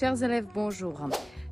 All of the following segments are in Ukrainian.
Chers élèves, bonjour.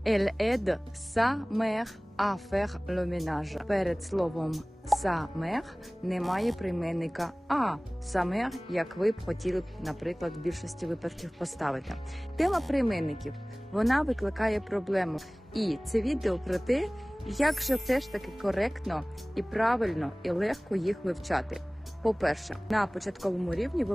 Elle aide sa mère à faire le ménage. Перед словом sa mère немає прийменника а sa mère, як ви б хотіли наприклад, в більшості випадків поставити. Тема прийменників вона викликає проблему. І це відео про те, як же все ж таки коректно і правильно і легко їх вивчати. По-перше, на початковому рівні ви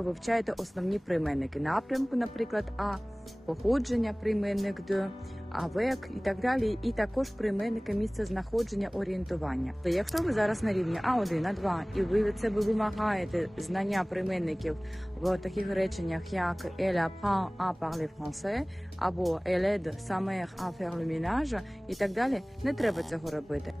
вивчаєте основні прийменники напрямку, наприклад, а походження, прийменник «de», авек і так далі, і також прийменники місця знаходження орієнтування. То якщо ви зараз на рівні А1, А2, і ви від себе вимагаєте знання прийменників в таких реченнях, як «Elle apprend à parler français» або «Elle aide sa mère à faire le ménage» і так далі, не треба цього робити.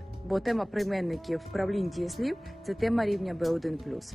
Бо тема прийменників правлінь дієслів це тема рівня B1+.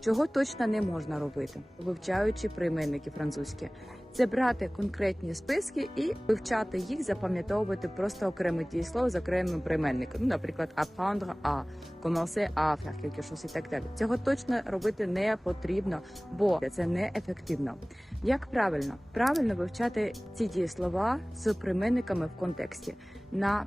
Чого точно не можна робити, вивчаючи прийменники французькі, це брати конкретні списки і вивчати їх, запам'ятовувати просто окреме дієслово з окремим прийменником. Ну, наприклад, apprendre à, commencer à faire quelque і так далі. Цього точно робити не потрібно, бо це неефективно. Як правильно? Правильно вивчати ці дієслова з прийменниками в контексті. На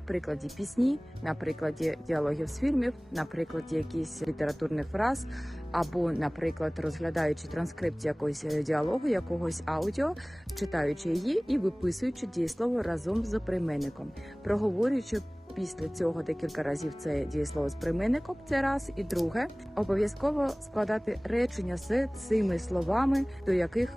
прикладі пісні, на прикладі діалогів з фільмів, на прикладі якихось літературних фраз, або, наприклад, розглядаючи транскрипцію якогось е, діалогу, якогось аудіо, читаючи її і виписуючи дієслово разом з прийменником, проговорюючи після цього декілька разів це дієслово з прийменником. Це раз і друге, обов'язково складати речення з цими словами, до яких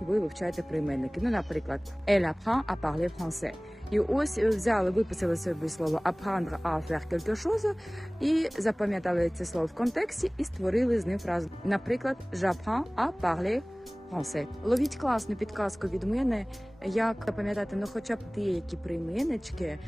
ви вивчаєте прийменники. Ну, наприклад, Elle apprend à parler français. І ось е, взяли, виписали собі слово apprendre à faire quelque chose і запам'ятали це слово в контексті і створили з ним фразу. Наприклад, j'apprends à parler français. Ловіть класну підказку від мене, як запам'ятати ну, хоча б деякі прийменнички е,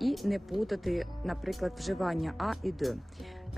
і не путати, наприклад, вживання а і «de».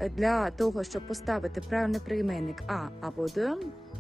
Е, Для того, щоб поставити правильний прийменник а або «de»,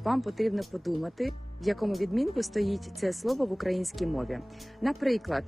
вам потрібно подумати, в якому відмінку стоїть це слово в українській мові. Наприклад,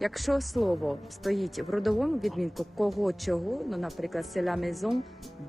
якщо слово стоїть в родовому відмінку кого чого, ну, наприклад, c'est la maison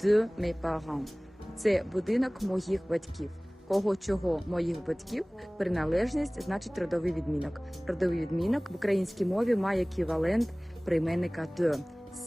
de mes parents, це будинок моїх батьків. Кого чого моїх батьків приналежність значить родовий відмінок. Родовий відмінок в українській мові має еквівалент прийменника de.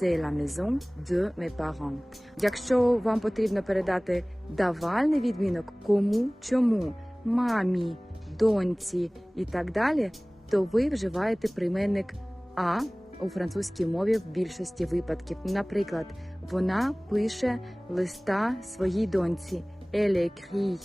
C'est la maison de mes parents. Якщо вам потрібно передати давальний відмінок кому, чому, мамі, доньці і так далі, то ви вживаєте прийменник а у французькій мові в більшості випадків. Наприклад, вона пише листа своїй доньці. Elle écrit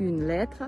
une lettre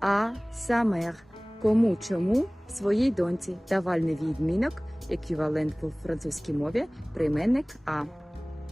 à sa mère. Кому чому своїй доньці давальний відмінок, еквівалент у французькій мові, прийменник А.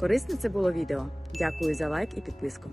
Корисне це було відео. Дякую за лайк і підписку.